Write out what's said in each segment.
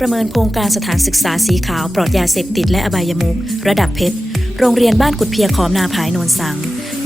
ประเมินโครงการสถานศึกษาสีขาวปลอดยาเสพติดและอบายมุขระดับเพชร โรงเรียนบ้านกุดเพียขอมนาผายโนนสัง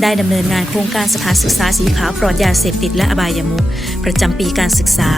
ได้ดำเนินงานโครงการสถานศึกษาสีขาวปลอดยาเสพติดและอบายมุขประจำปีการศึกษา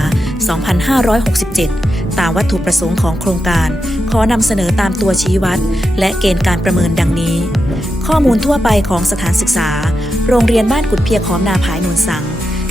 2567 ตามวัตถุประสงค์ของโครงการ ขอนำเสนอตามตัวชี้วัด และเกณฑ์การประเมินดังนี้ ข้อมูลทั่วไปของสถานศึกษา โรงเรียนบ้านกุดเพียขอมนาผายโนนสัง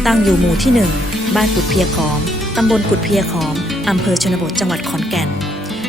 ตั้งอยู่หมู่ที่ 1 บ้านกุดเพียขอม ตำบลกุดเพียขอม อำเภอชนบทจังหวัดขอนแก่น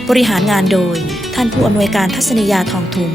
บริหารงานโดย ท่านผู้อำนวยการทัศนียาทองทุม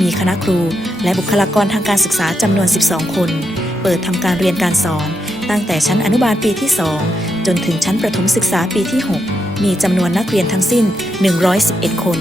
มีคณะครูและบุคลากรทางการศึกษาจำนวน 12 คน เปิดทำการเรียนการสอน ตั้งแต่ชั้นอนุบาลปีที่ 2 จนถึงชั้นประถมศึกษาปีที่ 6 มีจำนวนนักเรียนทั้งสิ้น 111 คน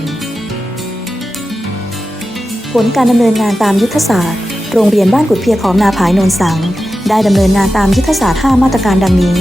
ผลการดำเนินงานตามยุทธศาสตร์ โรงเรียนบ้านกุดเพียขอมนาผายโนนสัง ได้ดำเนินงานตามยุทธศาสตร์ 5 มาตรการดังนี้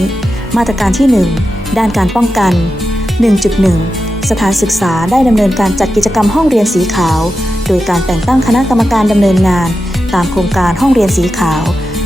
มาตรการที่ 1 ด้านการป้องกัน 1.1 สถานศึกษาได้ดำเนินการจัดกิจกรรมห้องเรียนสีขาว โดยการแต่งตั้งคณะกรรมการดำเนินงาน ตามโครงการห้องเรียนสีขาว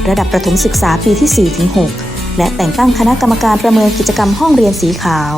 ระดับประถมศึกษาปีที่ 4-6 และแต่งตั้งคณะกรรมการประเมินกิจกรรมห้องเรียนสีขาว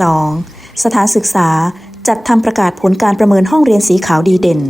1.2 สถานศึกษาจัดทำประกาศผลการประเมินห้องเรียนสีขาวดีเด่น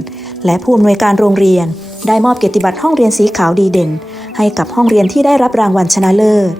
และผู้อำนวยการโรงเรียน ได้มอบเกียรติบัตรห้องเรียนสีขาวดีเด่น ให้กับห้องเรียนที่ได้รับรางวัลชนะเลิศ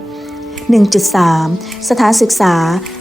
1.3 สถานศึกษา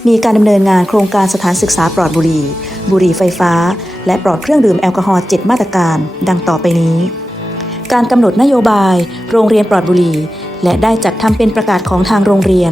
มีการดำเนินงานโครงการสถานศึกษาปลอดบุหรี่ บุหรี่ไฟฟ้า และปลอดเครื่องดื่มแอลกอฮอล์7มาตรการ ดังต่อไปนี้ การกำหนดนโยบาย โรงเรียนปลอดบุหรี่ และได้จัดทำเป็นประกาศของทางโรงเรียน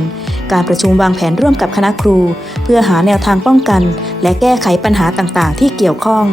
การประชุมวางแผนร่วมกับคณะครู เพื่อหาแนวทางป้องกัน และแก้ไขปัญหาต่างๆ ที่เกี่ยวข้อง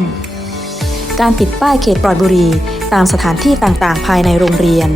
การติดป้ายเขตปลอดบุหรี่ตามสถานที่ต่างๆ ภายในโรงเรียน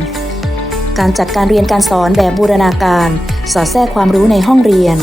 การจัดการเรียนการสอนแบบบูรณาการ สอดแทรกความรู้ในห้องเรียน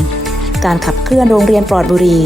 การขับเคลื่อนโรงเรียนปลอดบุหรี่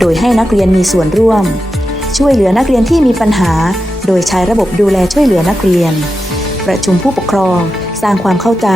โดยให้นักเรียนมีส่วนร่วม ช่วยเหลือนักเรียนที่มีปัญหา โดยใช้ระบบดูแลช่วยเหลือนักเรียน ประชุมผู้ปกครอง สร้างความเข้าใจ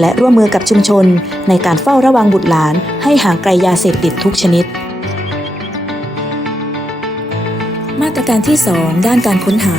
และร่วมมือกับชุมชน ในการเฝ้าระวังบุตรหลาน ให้ห่างไกลยาเสพติดทุกชนิด มาตรการที่ 2 ด้านการค้นหา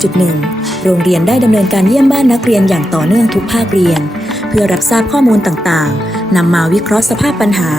2.1 โรงเรียนได้ดำเนินการเยี่ยมบ้านนักเรียนอย่างต่อเนื่องทุกภาคเรียน เพื่อรับทราบข้อมูลต่างๆนำมาวิเคราะห์สภาพปัญหา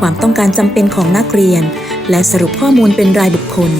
ความต้องการจำเป็นของนักเรียน และสรุปข้อมูลเป็นรายบุคคล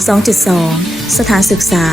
2.2 สถานศึกษา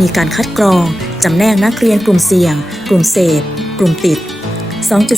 มีการคัดกรองจำแนกนักเรียนกลุ่มเสี่ยง กลุ่มเสพ กลุ่มติด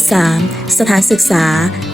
2.3 สถานศึกษา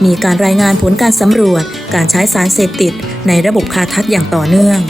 มีการรายงานผลการสำรวจ การใช้สารเสพติด ในระบบคาทัดอย่างต่อเนื่อง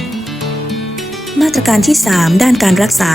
มาตรการที่ 3 ด้านการรักษา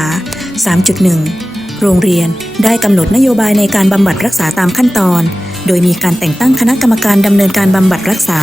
3.1 โรงเรียนได้กำหนดนโยบายในการบำบัดรักษาตามขั้นตอน โดยมีการแต่งตั้งคณะกรรมการดำเนินการบำบัดรักษา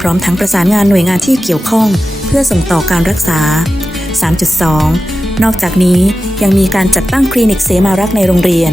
พร้อมทั้งประสานงานหน่วยงานที่เกี่ยวข้อง เพื่อส่งต่อการรักษา 3.2 นอกจากนี้ยังมีการจัดตั้งคลินิกเสมารักในโรงเรียน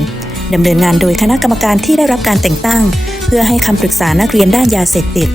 ดำเนินงานโดยคณะกรรมการที่ได้รับการแต่งตั้ง เพื่อให้คำปรึกษานักเรียนด้านยาเสพติด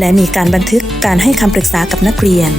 และมีการบันทึกการให้คำปรึกษากับนักเรียน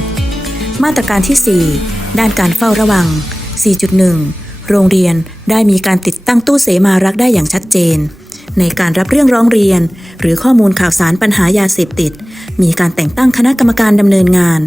มาตรการที่ 4 ด้านการเฝ้าระวัง 4.1 โรงเรียนได้มีการติดตั้งตู้เสมารักได้อย่างชัดเจน ในการรับเรื่องร้องเรียน หรือข้อมูลข่าวสารปัญหายาเสพติด มีการแต่งตั้งคณะกรรมการดำเนินงาน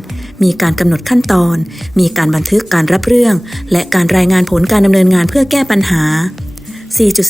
มีการกำหนดขั้นตอน มีการบันทึกการรับเรื่อง และการรายงานผลการดำเนินงานเพื่อแก้ปัญหา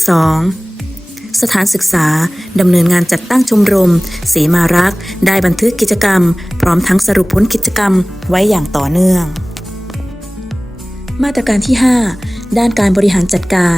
4.2สถานศึกษา ดำเนินงานจัดตั้งชมรม เสมารัก ได้บันทึกกิจกรรม พร้อมทั้งสรุปผลกิจกรรมไว้อย่างต่อเนื่อง มาตรการที่ 5 ด้านการบริหารจัดการ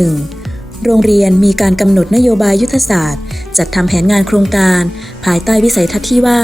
5.1 โรงเรียนมีการกำหนดนโยบายยุทธศาสตร์ จัดทำแผนงานโครงการ ภายใต้วิสัยทัศน์ที่ว่า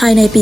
ภายในปี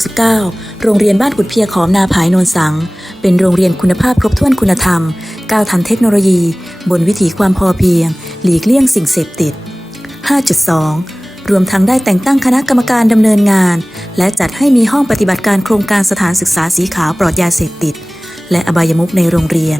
2569 โรงเรียนบ้านกุดเพียขอมนาผายโนนสัง เป็นโรงเรียนคุณภาพครบถ้วนคุณธรรม ก้าวทันเทคโนโลยี บนวิถีความพอเพียง หลีกเลี่ยงสิ่งเสพติด 5.2รวมทั้งได้แต่งตั้งคณะกรรมการดำเนินงาน และจัดให้มีห้องปฏิบัติการโครงการสถานศึกษาสีขาวปลอดยาเสพติด และอบายมุขในโรงเรียน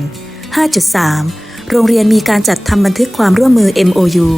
5.3 โรงเรียนมีการจัดทำบันทึกความร่วมมือ MOU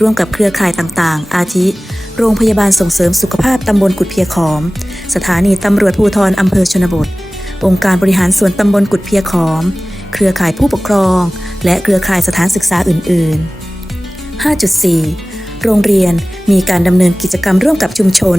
ร่วมกับเครือข่ายต่างๆ อาทิ โรงพยาบาลส่งเสริมสุขภาพตำบลกุดเพียขอม สถานีตำรวจภูธรอำเภอชนบท องค์การบริหารส่วนตำบลกุดเพียขอม เครือข่ายผู้ปกครอง และเครือข่ายสถานศึกษาอื่น ๆ 5.4 โรงเรียนมีการดำเนินกิจกรรมร่วมกับชุมชน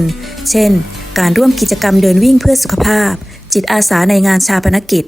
เช่น การร่วมกิจกรรมเดินวิ่งเพื่อสุขภาพ จิตอาสาในงานชาปนกิจ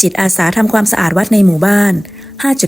จิตอาสาทำความสะอาดวัดในหมู่บ้าน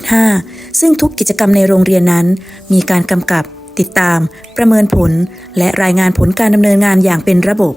5.5 ซึ่งทุกกิจกรรมในโรงเรียนนั้น มีการกำกับ ติดตาม ประเมินผล และรายงานผลการดำเนินงานอย่างเป็นระบบ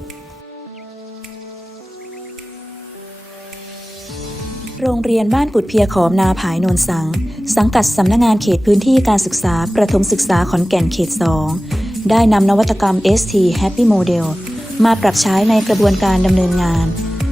โรงเรียนบ้านกุดเพียขอมนาผายโนนสัง สังกัดสำนักงงานเขตพื้นที่การศึกษา ประถมศึกษาขอนแก่นเขต 2 ได้นำนวัตกรรม ST Happy Model มาปรับใช้ในกระบวนการดำเนินงาน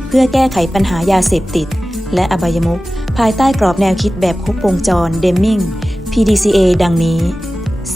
เพื่อแก้ไขปัญหายาเสพติด และอบายมุขภายใต้กรอบแนวคิดแบบครบวงจร Deming PDCA ดังนี้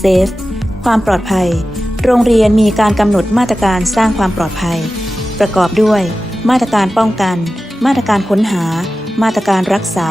Safe ความปลอดภัย โรงเรียนมีการกำหนดมาตรการสร้างความปลอดภัย ประกอบด้วย มาตรการป้องกัน มาตรการค้นหา มาตรการรักษา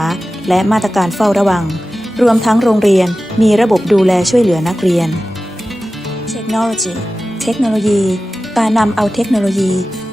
และมาตรการเฝ้าระวัง รวมทั้งโรงเรียนมีระบบดูแลช่วยเหลือนักเรียนเทคโนโลยีเทคโนโลยี การนำเอาเทคโนโลยี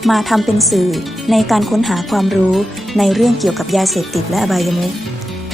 มาทำเป็นสื่อในการค้นหาความรู้ในเรื่องเกี่ยวกับยาเสพติดและอบายมุข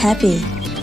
Happy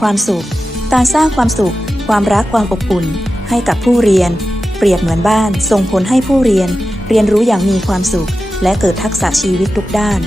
ความสุข การสร้างความสุข ความรักความอบอุ่น ให้กับผู้เรียน เปรียบเหมือนบ้าน ส่งผลให้ผู้เรียน เรียนรู้อย่างมีความสุข และเกิดทักษะชีวิตทุกด้าน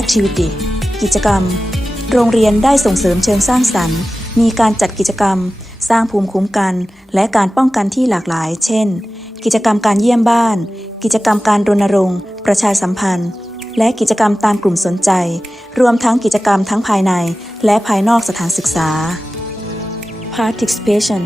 Activity กิจกรรม โรงเรียนได้ส่งเสริมเชิงสร้างสรรค์ มีการจัดกิจกรรม สร้างภูมิคุ้มกัน และการป้องกันที่หลากหลาย เช่น กิจกรรมการเยี่ยมบ้าน กิจกรรมการรณรงค์ ประชาสัมพันธ์ และกิจกรรมตามกลุ่มสนใจ รวมทั้งกิจกรรมทั้งภายใน และภายนอกสถานศึกษา Participation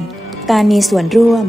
การมีส่วนร่วม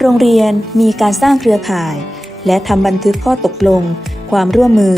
โรงเรียนมีการสร้างเครือข่าย และทำบันทึกข้อตกลง ความร่วมมือ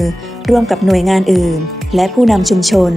ร่วมกับหน่วยงานอื่น และผู้นำชุมชน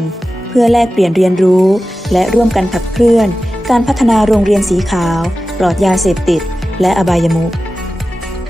เพื่อแลกเปลี่ยนเรียนรู้ และร่วมกันขับเคลื่อน การพัฒนาโรงเรียนสีขาว ปลอดยาเสพติด และอบายมุข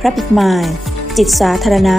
พระปิดมายจิตสาธารณะ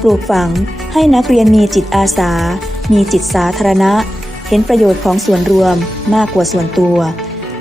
ปลูกฝังให้นักเรียนมีจิตอาสา มีจิตสาธารณะ เห็นประโยชน์ของส่วนรวมมากกว่าส่วนตัว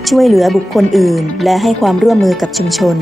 ช่วยเหลือบุคคลอื่น และให้ความร่วมมือกับชุมชน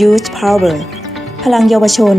Youth Power พลังเยาวชน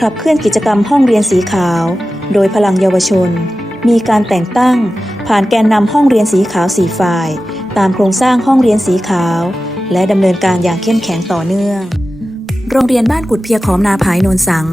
ขับเคลื่อนกิจกรรมห้องเรียนสีขาว โดยพลังเยาวชน มีการแต่งตั้ง ผ่านแกนนำห้องเรียนสีขาวสีฝ่าย ตามโครงสร้างห้องเรียนสีขาว และดำเนินการอย่างเข้มแข็งต่อเนื่อง โรงเรียนบ้านกุดเพียขอมนาผายโนนสัง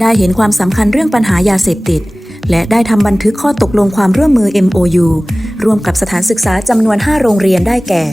ได้เห็นความสำคัญเรื่องปัญหายาเสพติด และได้ทำบันทึกข้อตกลงความร่วมมือ MOU ร่วมกับสถานศึกษาจำนวน 5 โรงเรียนได้แก่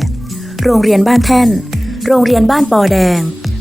โรงเรียนบ้านแท่น โรงเรียนบ้านปอแดง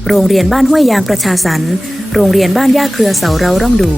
โรงเรียนบ้านห้วยยางประชาสรรโรงเรียนบ้านย่าเครือเสาเราร่องดู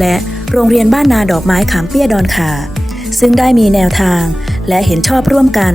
และโรงเรียนบ้านนาดอกไม้ขามเปี้ยดอนขา ซึ่งได้มีแนวทาง และเห็นชอบร่วมกัน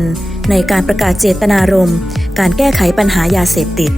ในการประกาศเจตนารมณ์ การแก้ไขปัญหายาเสพติด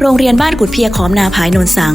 โรงเรียนบ้านกุดเพียขอมนาผายโนนสัง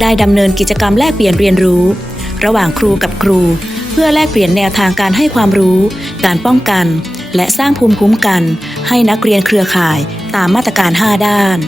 ได้ดำเนินกิจกรรมแลกเปลี่ยนเรียนรู้ ระหว่างครูกับครู เพื่อแลกเปลี่ยนแนวทางการให้ความรู้ การป้องกัน และสร้างภูมิคุ้มกัน ให้นักเรียนเครือข่ายตามมาตรการ 5 ด้าน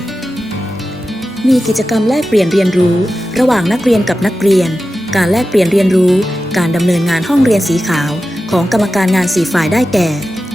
มีกิจกรรมแลกเปลี่ยนเรียนรู้ ระหว่างนักเรียนกับนักเรียน การแลกเปลี่ยนเรียนรู้ การดำเนินงานห้องเรียนสีขาว ของกรรมการงานสีฝ่ายได้แก่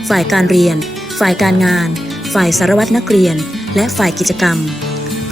ฝ่ายการเรียน ฝ่ายการงาน ฝ่ายสารวัตรนักเรียน และฝ่ายกิจกรรม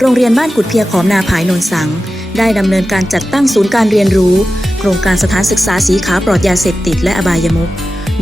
โรงเรียนบ้านกุดเพียขอมนาผายโนนสัง ได้ดำเนินการจัดตั้งศูนย์การเรียนรู้ โครงการสถานศึกษาสีขาวปลอดยาเสพติดและอบายมุข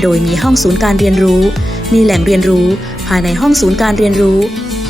โดยมีห้องศูนย์การเรียนรู้ มีแหล่งเรียนรู้ ภายในห้องศูนย์การเรียนรู้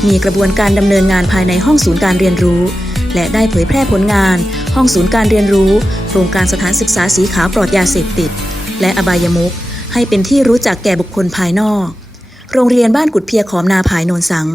มีกระบวนการดำเนินงานภายในห้องศูนย์การเรียนรู้ และได้เผยแพร่ผลงาน ห้องศูนย์การเรียนรู้ โครงการสถานศึกษาสีขาวปลอดยาเสพติด และอบายมุขให้เป็นที่รู้จักแก่บุคคลภายนอก โรงเรียนบ้านกุดเพียขอมนาผายโนนสัง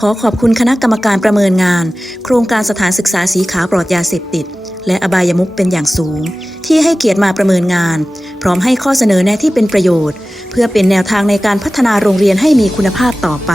ขอขอบคุณคณะกรรมการประเมินงาน โครงการสถานศึกษาสีขาวปลอดยาเสพติด และอบายมุกเป็นอย่างสูง ที่ให้เกียรติมาประเมินงาน พร้อมให้ข้อเสนอแนะที่เป็นประโยชน์ เพื่อเป็นแนวทางในการพัฒนาโรงเรียนให้มีคุณภาพต่อไป